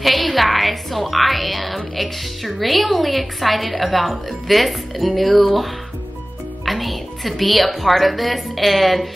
Hey you guys, so I am extremely excited about this new, I mean, to be a part of this and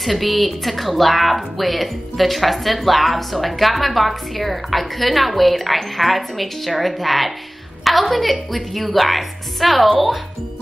to be to collab with the trusted lab. So i got my box here. I could not wait. I had to make sure that i opened it with you guys. So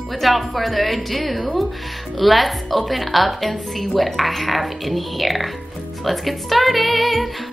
without further ado let's open up and see what i have in here. So let's get started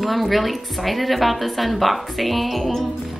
i'm really excited about this unboxing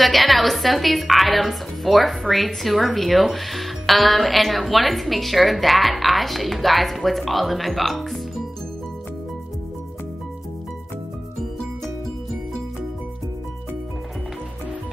So again, I was sent these items for free to review. Um, and I wanted to make sure that I show you guys what's all in my box.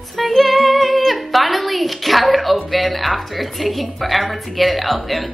So yay! Finally got it open after taking forever to get it open.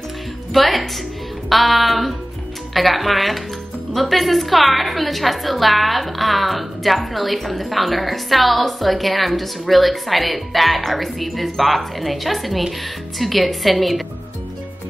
But um, I got my little business card from the Trusted Lab, um, definitely from the founder herself. So again, I'm just really excited that I received this box and they trusted me to get send me.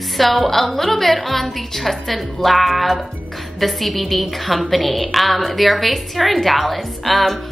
So a little bit on the Trusted Lab, the CBD company. Um, they are based here in Dallas. Um,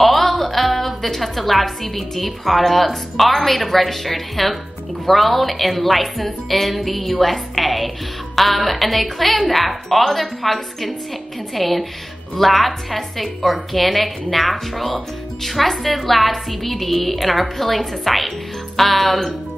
all of the Trusted Lab CBD products are made of registered hemp grown and licensed in the USA. Um, and they claim that all their products cont contain lab tested, organic, natural, trusted lab CBD and are appealing to sight. Um,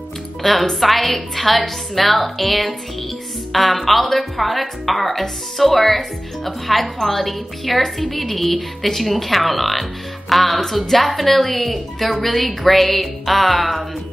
um, sight, touch, smell, and taste. Um, all their products are a source of high quality, pure CBD that you can count on. Um, so definitely, they're really great. Um,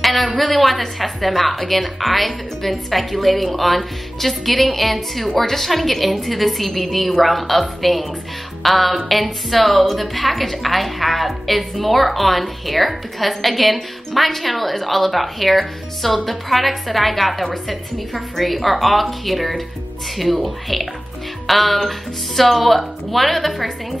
and I really want to test them out. Again, I've been speculating on just getting into or just trying to get into the CBD realm of things. Um, and so the package I have is more on hair because again, my channel is all about hair. So the products that I got that were sent to me for free are all catered to hair. Um, so one of the first things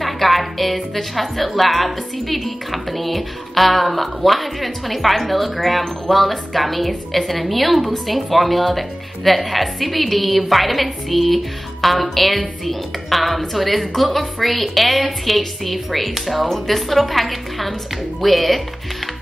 I got is the Trusted Lab, the CBD company, um, 125 milligram wellness gummies. It's an immune boosting formula that, that has CBD, vitamin C, um, and zinc. Um, so it is gluten free and THC free. So this little packet comes with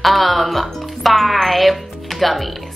um, five gummies.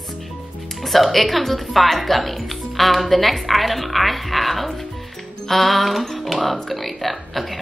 So it comes with five gummies. Um, the next item I have um, well, I was gonna read that. Okay.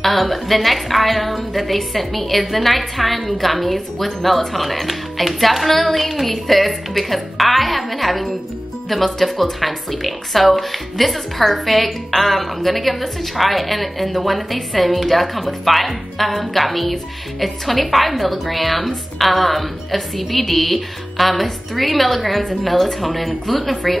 Um, the next item that they sent me is the nighttime gummies with melatonin. I definitely need this because I have been having the most difficult time sleeping. So this is perfect. Um, I'm gonna give this a try and, and, the one that they sent me does come with five um, gummies. It's 25 milligrams um, of CBD. Um, it's three milligrams of melatonin, gluten-free,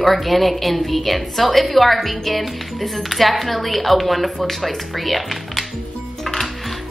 organic, and vegan. So if you are a vegan, this is definitely a wonderful choice for you.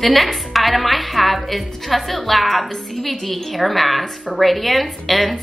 The next item I have is the Trusted Lab, the CBD hair mask for radiance and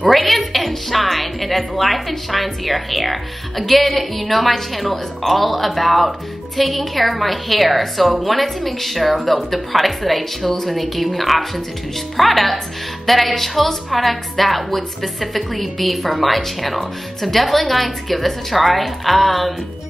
radiance and shine. It adds life and shine to your hair. Again you know my channel is all about taking care of my hair so I wanted to make sure the, the products that I chose when they gave me an option to choose products that I chose products that would specifically be for my channel. So I'm definitely going to give this a try. Um,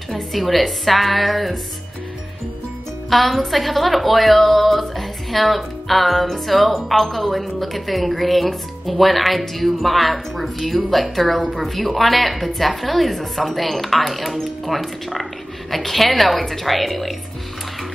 trying to see what it says. Um, looks like I have a lot of oils, hemp. Um, so I'll go and look at the ingredients when I do my review, like thorough review on it. But definitely this is something I am going to try. I cannot wait to try anyways.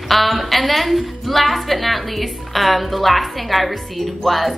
Um, and then last but not least, um, the last thing I received was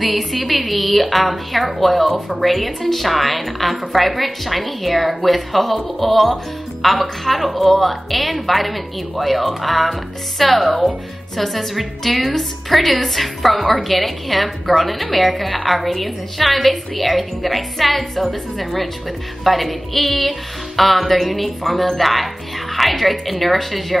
the CBD um, hair oil for radiance and shine um, for vibrant shiny hair with jojoba oil, avocado oil, and vitamin E oil. Um, so, so it says reduce, produce from organic hemp grown in America, our radiance and shine, basically everything that I said. So this is enriched with vitamin E, um, their unique formula that hydrates and nourishes your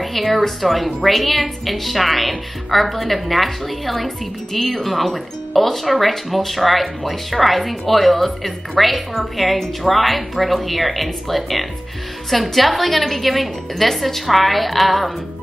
hair, restoring radiance and shine. Our blend of naturally healing CBD along with ultra rich moisturizing oils is great for repairing dry, brittle hair and split ends. So I'm definitely gonna be giving this a try. Um,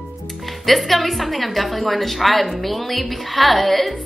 this is gonna be something I'm definitely going to try mainly because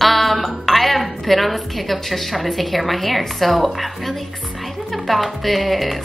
Um, I have been on this kick of just trying to take care of my hair, so I'm really excited about this.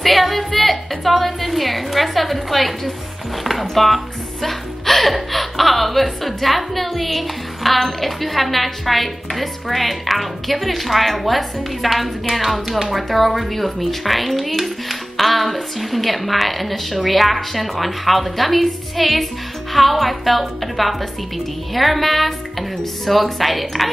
See how that's it? That's all that's in here. The rest of it is like just a box. um, so definitely, um, if you have not tried this brand out, give it a try. I was sent these items again. I'll do a more thorough review of me trying these. Um, so you can get my initial reaction on how the gummies taste, how I felt about the CBD hair mask, and I'm so excited. I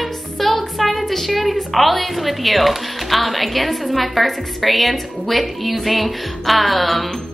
am so excited to share these, all these with you. Um, again, this is my first experience with using um,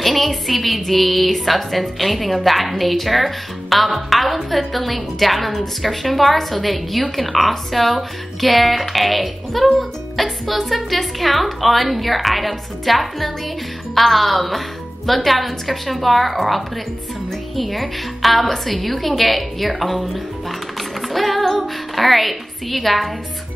any CBD substance, anything of that nature, um, I will put the link down in the description bar so that you can also get a little exclusive discount on your items. So definitely um, look down in the description bar or I'll put it somewhere here um, so you can get your own box as well. All right, see you guys.